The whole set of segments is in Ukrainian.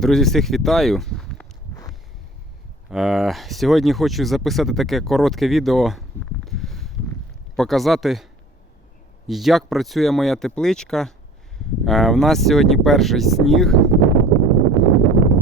Друзі, всіх вітаю. Е, Сьогодні хочу записати таке коротке відео, показати, як працює моя тепличка. Е, У нас сьогодні перший сніг.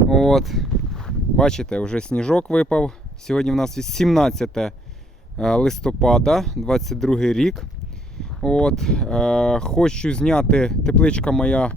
От. Бачите, вже сніжок випав. Сьогодні в нас 17 е, листопада, 22 рік. От. Е, Хочу зняти тепличка моя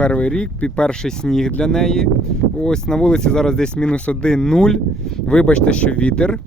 перший рік, перший сніг для неї. Ось на вулиці зараз десь мінус 1-0. Вибачте, що вітер.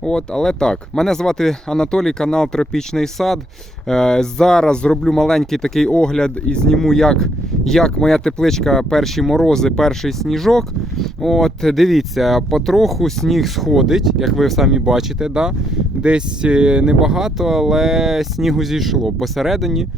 От, але так, мене звати Анатолій, канал Тропічний сад. Е, зараз зроблю маленький такий огляд і зніму, як, як моя тепличка, перші морози, перший сніжок. От, дивіться, потроху сніг сходить, як ви самі бачите. Да? Десь е, небагато, але снігу зійшло посередині.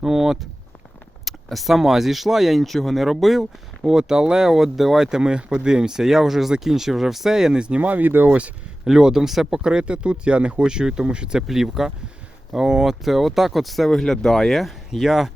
От сама зійшла, я нічого не робив. От, але от давайте ми подивимося. Я вже закінчив вже все, я не знімав відео. Ось льодом все покрите тут. Я не хочу, тому що це плівка. От, отак от все виглядає. Я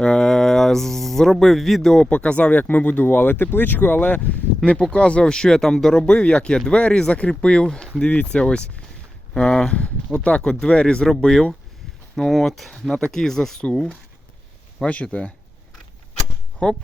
е, зробив відео, показав, як ми будували тепличку, але не показував, що я там доробив, як я двері закріпив. Дивіться, ось е, отак от двері зробив. От, на такий засув. Бачите? Хоп.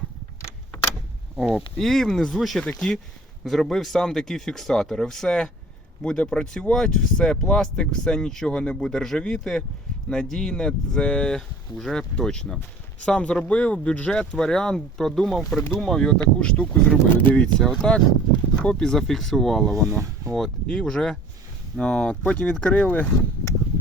Оп. І внизу ще такі зробив сам такі фіксатори. Все буде працювати, все пластик, все нічого не буде ржавіти. Надійне, це вже точно. Сам зробив бюджет, варіант, продумав, придумав і отаку штуку зробив. Дивіться, отак. Хоп, і зафіксувало воно. От. І вже от. потім відкрили,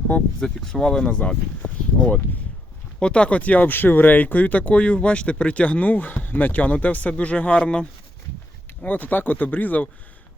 хоп, зафіксували назад. От. Отак от я обшив рейкою такою, бачите, притягнув, натягнуте все дуже гарно. От отак от обрізав.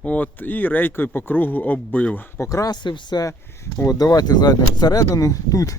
От, і рейкою по кругу оббив. Покрасив все. От, давайте зайдемо всередину. Тут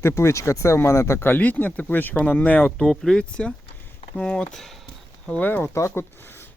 тепличка, це в мене така літня тепличка, вона не отоплюється. От. Але отак от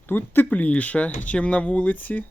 тут тепліше, ніж на вулиці.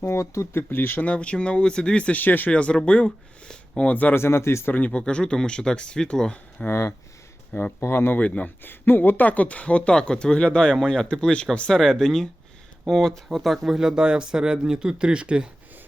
От, тут тепліше, ніж на вулиці. Дивіться ще, що я зробив. От, Зараз я на тій стороні покажу, тому що так світло е, е, погано видно. Ну, отак от, отак от виглядає моя тепличка всередині. От, отак виглядає всередині. Тут трішки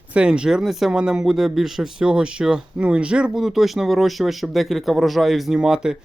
це інжирниця в мене буде більше всього, що ну, інжир буду точно вирощувати, щоб декілька врожаїв знімати.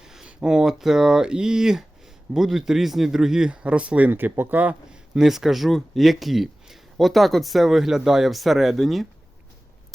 От, е, і будуть різні другі рослинки, поки не скажу які. Отак от все виглядає всередині.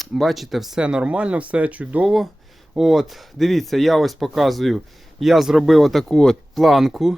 Бачите, все нормально, все чудово. От, Дивіться, я ось показую. Я зробив отаку от планку,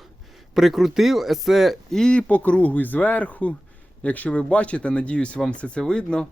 прикрутив це і по кругу, і зверху. Якщо ви бачите, надіюсь, вам все це видно.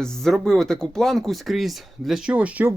Зробив отаку планку скрізь. Для чого? Щоб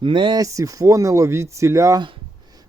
не сіфонило від ціля.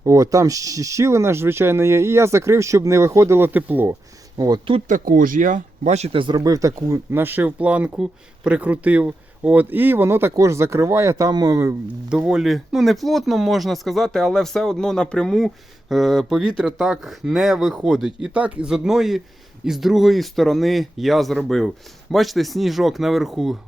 О, там щілина, звичайно, є. І я закрив, щоб не виходило тепло. От, тут також я, бачите, зробив таку нашив планку, прикрутив. От, і воно також закриває там е, доволі, ну не можна сказати, але все одно напряму е, повітря так не виходить. І так з одної і з другої сторони я зробив. Бачите, сніжок наверху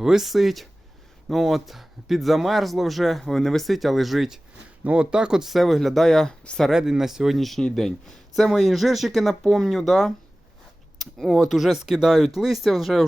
висить. Ну, от, підзамерзло вже, не висить, а лежить. Ну, от так от все виглядає всередині на сьогоднішній день. Це мої інжирчики, напомню, да? От, уже скидають листя, вже,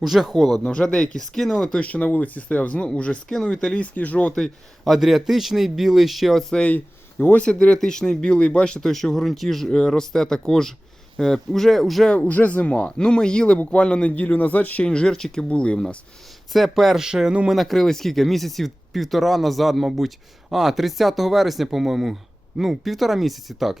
вже холодно. Вже деякі скинули, той, що на вулиці стояв, уже скинув італійський жовтий, адріатичний білий ще оцей. І ось адріатичний білий, бачите, той, що в ґрунті ж, е, росте також. Е, уже, уже, уже зима. Ну, ми їли буквально неділю назад, ще інжирчики були в нас. Це перше, ну ми накрили скільки? Місяців півтора назад, мабуть. А, 30 вересня, по-моєму. Ну, півтора місяці, так.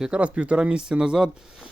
Якраз півтора місяці назад.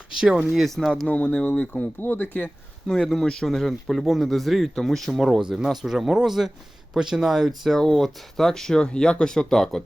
Ще він є на одному невеликому плодики. Ну, я думаю, що вони вже по-любому не дозріють, тому що морози. В нас вже морози починаються. От, так що якось отак от.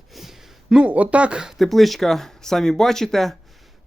Ну, отак, тепличка, самі бачите.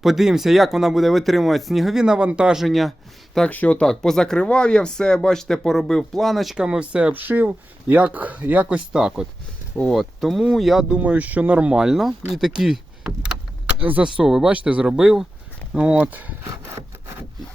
Подивимося, як вона буде витримувати снігові навантаження. Так що отак, позакривав я все, бачите, поробив планочками, все обшив. Як, якось так от. От. Тому я думаю, що нормально. І такі засови, бачите, зробив. От.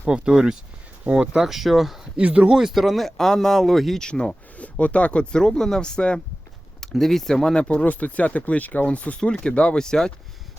Повторюсь. От, так що, і з другої сторони, аналогічно. Отак от зроблено все. Дивіться, в мене просто ця тепличка, вон сосульки, да, висять,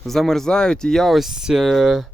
замерзають. І я ось е,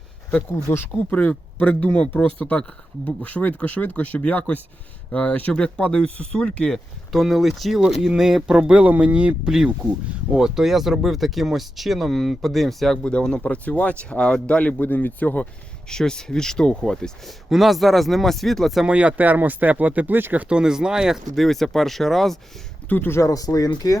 таку дошку при, придумав просто так швидко-швидко, щоб якось, е, щоб як падають сусульки, то не летіло і не пробило мені плівку. От, то я зробив таким ось чином. Подивимося, як буде воно працювати, а далі будемо від цього щось відштовхуватись. У нас зараз нема світла, це моя термостепла тепличка. Хто не знає, хто дивиться перший раз. Тут уже рослинки.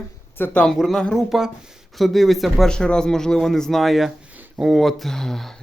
Це тамбурна група. Хто дивиться перший раз, можливо, не знає. От.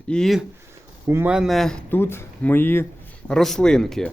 І у мене тут мої рослинки.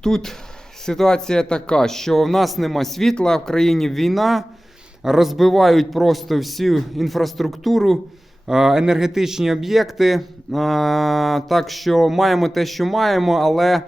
Тут ситуація така, що в нас нема світла, в країні війна, розбивають просто всю інфраструктуру, енергетичні об'єкти. Е, Так що маємо те, що маємо, але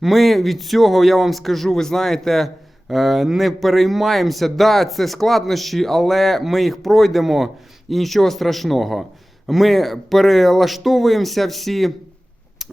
ми від цього, я вам скажу, ви знаєте, е, не переймаємося. Да, це складнощі, але ми їх пройдемо і нічого страшного. Ми перелаштовуємося всі.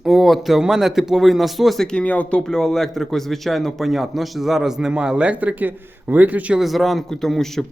От, в мене тепловий насос, яким я отоплював електрикою, звичайно, понятно, що зараз немає електрики. Виключили зранку, тому що,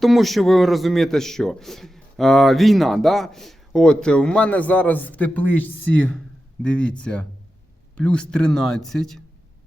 тому що ви розумієте, що е, війна, да? От, в мене зараз в тепличці, дивіться, плюс 13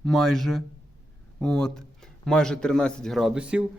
майже. От, майже 13 градусів.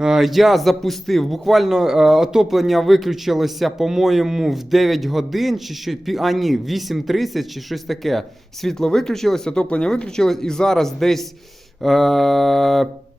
Е, Я запустив, буквально е, отоплення виключилося, по-моєму, в 9 годин, чи що, а ні, 8.30 чи щось таке. Світло виключилось, отоплення виключилось, і зараз десь е,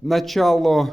начало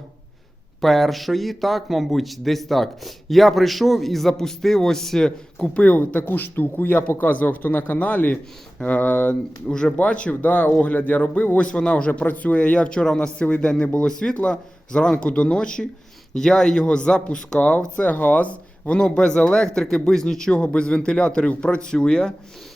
першої, так, мабуть, десь так. Я прийшов і запустив ось, е, купив таку штуку. Я показував, хто на каналі е, вже бачив, да, огляд я робив. Ось вона вже працює. Я вчора у нас цілий день не було світла, зранку до ночі. Я його запускав, це газ. Воно без електрики, без нічого, без вентиляторів працює.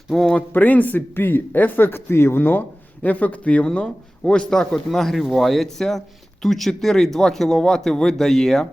От, в принципі, ефективно. Ефективно. Ось так от нагрівається. Тут 4,2 кВт видає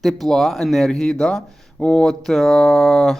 тепла, енергії. Да? От, е-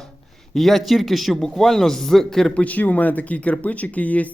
я тільки що буквально з кирпичів, у мене такі кирпичики є.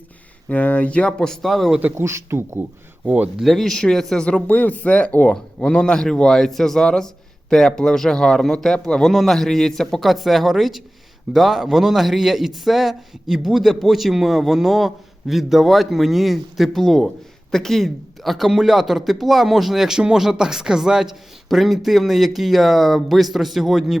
Е- я поставив отаку штуку. От, для віщо я це зробив? Це о, воно нагрівається зараз. Тепле, вже гарно, тепле. Воно нагріється, поки це горить. Да, воно нагріє і це, і буде потім е, воно віддавати мені тепло. Такий акумулятор тепла, можна, якщо можна так сказати, примітивний, який я швидко сьогодні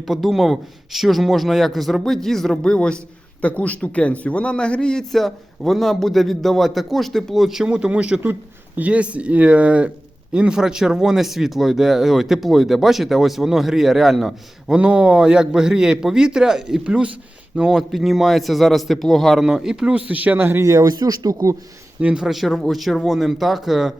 подумав, що ж можна як зробити, і зробив ось таку штукенцію. Вона нагріється, вона буде віддавати також тепло. Чому? Тому що тут є. Е, Інфрачервоне світло йде, ой, тепло йде, бачите, ось воно гріє реально. Воно якби гріє і повітря, і плюс ну, от, піднімається зараз тепло гарно. І плюс ще нагріє ось цю штуку інфрачервоним, так, е, е,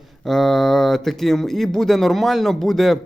таким. І буде нормально, буде.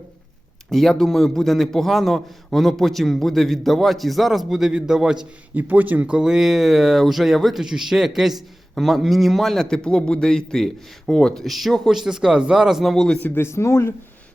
Я думаю, буде непогано, воно потім буде віддавати, і зараз буде віддавати, і потім, коли вже я виключу, ще якесь мінімальне тепло буде йти. От. Що хочеться сказати, зараз на вулиці десь 0,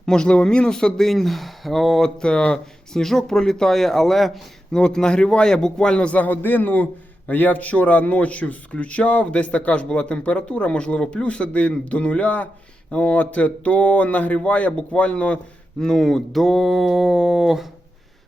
можливо, мінус 1. От, е, сніжок пролітає, але ну, от, нагріває буквально за годину. Я вчора ночі включав, десь така ж була температура, можливо, плюс 1 до нуля. От, то нагріває буквально ну, до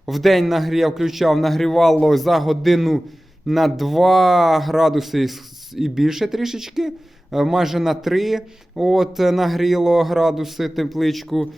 в день нагрів, включав, нагрівало за годину на 2 градуси і більше трішечки, е, майже на 3 от, нагріло градуси тепличку.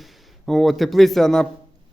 От, теплиця на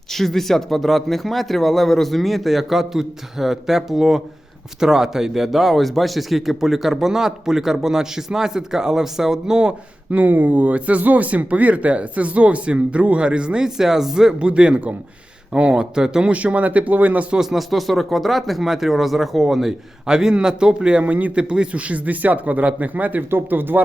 60 квадратних метрів, але ви розумієте, яка тут е, тепло. Втрата йде. Да? Ось бачите, скільки полікарбонат, полікарбонат 16, але все одно, ну, це зовсім, повірте, це зовсім друга різниця з будинком. От, тому що в мене тепловий насос на 140 квадратних метрів розрахований, а він натоплює мені теплицю 60 квадратних метрів. Тобто в два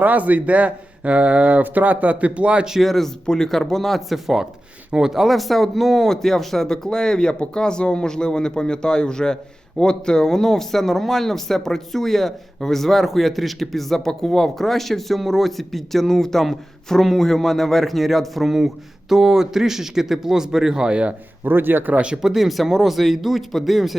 рази йде е, втрата тепла через полікарбонат, це факт. От, але все одно, от я все доклеїв, я показував, можливо, не пам'ятаю вже. От е, воно все нормально, все працює. Зверху я трішки підзапакував краще в цьому році, підтягнув там фромуги, у мене верхній ряд фромуг, то трішечки тепло зберігає. Вроді як краще. Подивимося, морози йдуть, подивимося,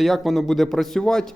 як воно буде працювати.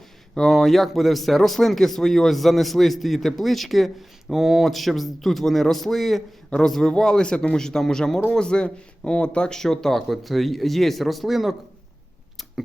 Як буде все. Рослинки свої ось занесли з тієї теплички, от, щоб тут вони росли, розвивалися, тому що там уже морози. О, так що так, от, є рослинок.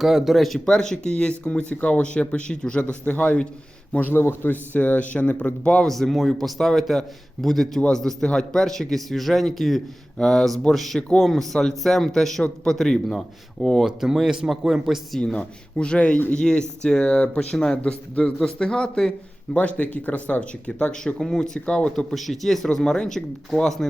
До речі, перчики є, кому цікаво, ще пишіть, вже достигають. Можливо, хтось е, ще не придбав, зимою поставите, будуть у вас достигати перчики, свіженькі, е, з борщиком, сальцем, те, що потрібно. От, ми смакуємо постійно. Уже є, е, починає достигати. Бачите, які красавчики. Так що, кому цікаво, то пишіть. Є розмаринчик класний,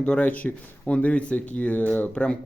до речі. Он дивіться, які прям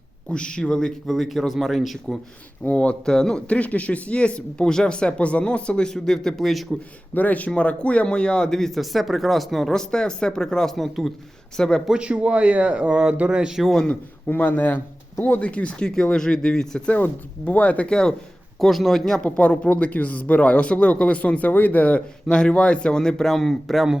кущі великі, великі розмаринчику. От, е, ну, трішки щось є, вже все позаносили сюди в тепличку. До речі, маракуя моя, дивіться, все прекрасно росте, все прекрасно тут себе почуває. Е, До речі, он у мене плодиків скільки лежить, дивіться. Це от буває таке. Кожного дня по пару плодиків збираю. Особливо, коли сонце вийде, нагрівається, вони прям, прям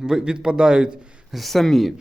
відпадають самі.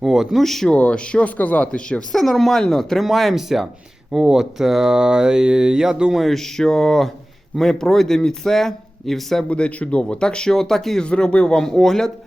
От. Ну що, що сказати ще? Все нормально, тримаємося. От, е, я думаю, що ми пройдемо і це, і все буде чудово. Так що, такий зробив вам огляд.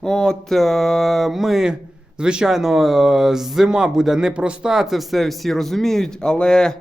От, е, ми, звичайно, е, зима буде непроста, це все всі розуміють, але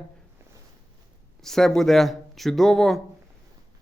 все буде чудово.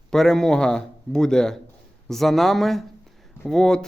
Перемога буде за нами. От.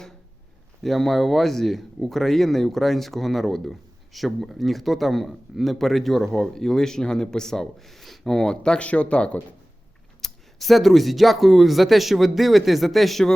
Я маю увазі України і українського народу. Щоб ніхто там не передьоргував і лишнього не писав. От. Так що отак от. Все, друзі, дякую за те, що ви дивитесь, за те, що ви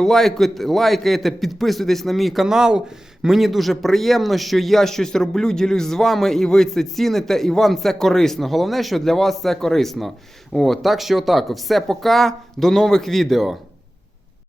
лайкаєте, підписуєтесь на мій канал. Мені дуже приємно, що я щось роблю, ділюсь з вами, і ви це ціните, і вам це корисно. Головне, що для вас це корисно. От, так що отак. Все, пока, до нових відео.